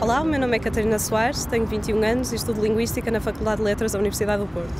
Olá, o meu nome é Catarina Soares, tenho 21 anos e estudo Linguística na Faculdade de Letras da Universidade do Porto.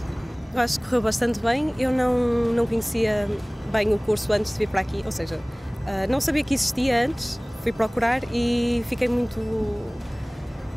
Eu acho que correu bastante bem, eu não, não conhecia bem o curso antes de vir para aqui, ou seja, ah, não sabia que existia antes, fui procurar e fiquei muito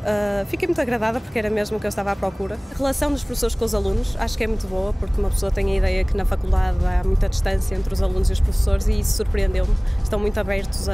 Uh, fiquei muito agradada porque era mesmo o que eu estava à procura. A relação dos professores com os alunos acho que é muito boa porque uma pessoa tem a ideia que na faculdade há muita distância entre os alunos e os professores e isso surpreendeu-me. Estão muito abertos a,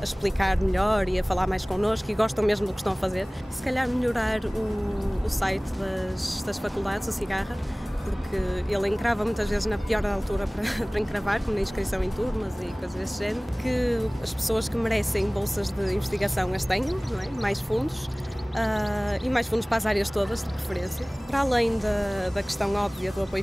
a, explicar melhor e a falar mais connosco e gostam mesmo do que estão a fazer. Se calhar melhorar o, o site das, das faculdades, o Cigarra, porque ele encrava muitas vezes na pior altura para, para encravar, como na inscrição em turmas e coisas desse género, que as pessoas que merecem bolsas de investigação as tenham, é? mais fundos, Uh, e mais fundos para as áreas todas, de preferência. Para além da, da questão óbvia do apoio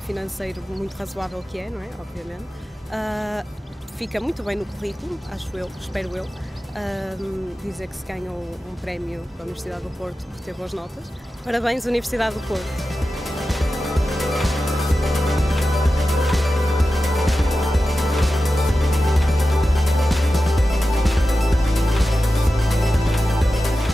financeiro muito razoável que é, não é? Obviamente. Uh, fica muito bem no currículo, acho eu, espero eu. Uh, dizer que se ganhou um prémio da Universidade do Porto por ter boas notas. Parabéns, Universidade do Porto.